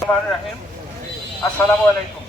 রহমান রাহিম আসসালামু আলাইকুম।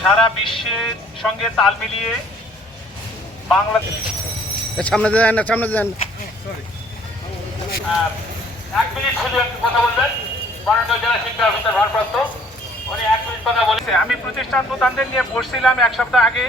সারা বিশ্বের সঙ্গে তাল মিলিয়ে বাংলাদেশ সামনে দেন না সামনে আহ, এক মিনিট কথা জেলা শিক্ষা ভারপ্রাপ্ত। উনি এক মিনিট কথা আমি প্রতিষ্ঠান প্রধানদের নিয়ে বসছিলাম এক সপ্তাহ আগে।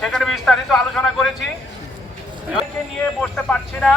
সেখানে বিস্তারিত আলোচনা করেছি। নিয়ে বসতে পারছি না।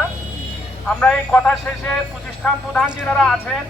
আমরা এই কথা শেষে প্রতিষ্ঠান প্রধান যারা আছেন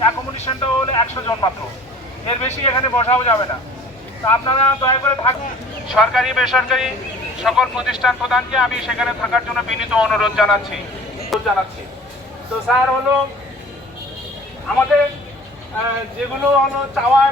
অ্যাকোমোডেশনটা হলো একশো জন মাত্র। এর বেশি এখানে বসাও যাবে না। তা আপনারা দয়া করে থাকুন। সরকারি বেসরকারি সকল প্রতিষ্ঠান প্রধানকে আমি সেখানে থাকার জন্য বিনীত অনুরোধ জানাচ্ছি। জানাচ্ছি। তো স্যার হলো, আমাদের যেগুলো হলো চাওয়া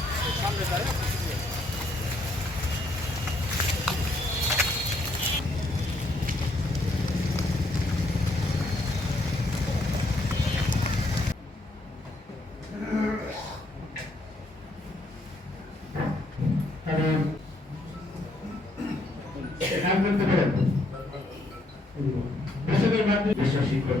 বিশ্ব শিক্ষক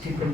শিক্ষক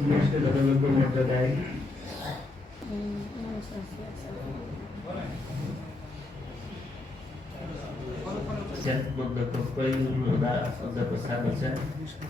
অধ্যাপক স্যার বলছেন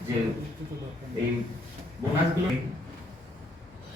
যে এই বোনাসগুলো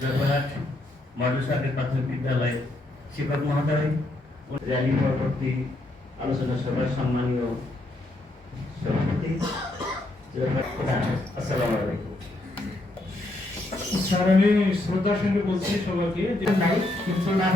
জগন্নাথ মডেল সরকারি প্রাথমিক বিদ্যালয় শিক্ষক মহোদয় র্যালি পরবর্তী আলোচনা সভার সম্মানীয় সভাপতি আমি বলছি সবাইকে নাই, কিন্তু না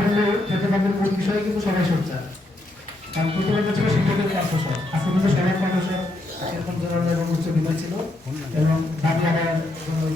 মূল বিষয়ে সবাই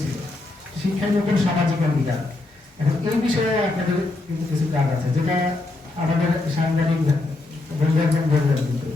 ছিল শিক্ষার নতুন সামাজিক অঙ্গীকার। এখন এই বিষয়ে আপনাদের কিন্তু কিছু কাজ আছে, যেটা আমাদের সাংবাদিক বন্ধুজন বললেন কিন্তু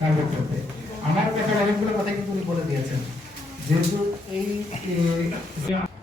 তার বক্তব্যে আমার কথা অনেকগুলো কথা কিন্তু উনি বলে দিয়েছেন যেহেতু এই এ,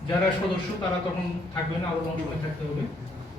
যারা সদস্য তারা তখন থাকবে না আরও সময় থাকতে হবে।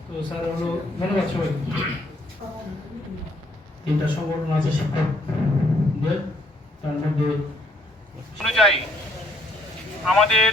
তো স্যার হলো ধন্যবাদ সবাইকে তিনটা সংগঠন আছে শিক্ষকদের তার মধ্যে অনুযায়ী আমাদের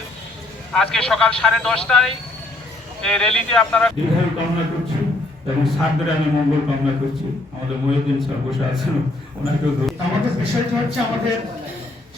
আজকে সকাল সাড়ে দশটায় এই র্যালিতে আপনারা দীর্ঘায়ু কামনা করছি এবং সাতদের আমি মঙ্গল কামনা করছি। আমাদের মহিউদ্দিন স্যার বসে আছেন ওনাকেও আমাদের বিষয়টা হচ্ছে আমাদের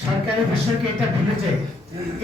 সরকারের বিষয়কে এটা ভুলে যায়।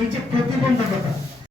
এই যে প্রতিবন্ধকতা